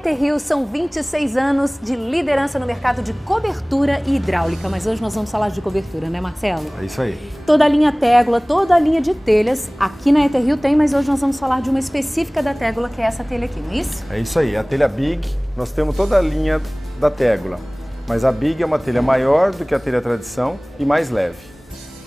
Eterrio são 26 anos de liderança no mercado de cobertura e hidráulica, mas hoje nós vamos falar de cobertura, né Marcelo? É isso aí. Toda a linha Tégula, toda a linha de telhas, aqui na Eterrio tem, mas hoje nós vamos falar de uma específica da Tégula, que é essa telha aqui, não é isso? É isso aí, a telha Big, nós temos toda a linha da Tégula, mas a Big é uma telha maior do que a telha tradição e mais leve.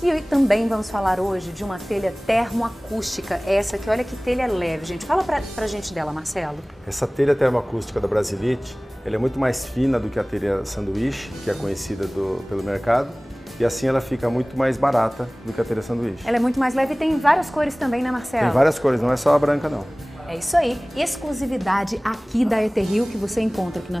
E também vamos falar hoje de uma telha termoacústica, essa aqui, olha que telha leve, gente. Fala pra, pra gente dela, Marcelo. Essa telha termoacústica da Brasilite, ela é muito mais fina do que a telha sanduíche, que é conhecida do, pelo mercado, e assim ela fica muito mais barata do que a telha sanduíche. Ela é muito mais leve e tem várias cores também, né, Marcelo? Tem várias cores, não é só a branca não. É isso aí, exclusividade aqui da Eterrio que você encontra aqui na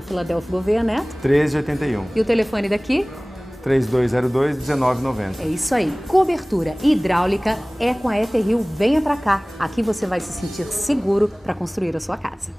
Filadélfia Gouveia Neto. 1381. E o telefone daqui? 3202-1990. É isso aí. Cobertura hidráulica é com a Eterrio. Venha pra cá. Aqui você vai se sentir seguro para construir a sua casa.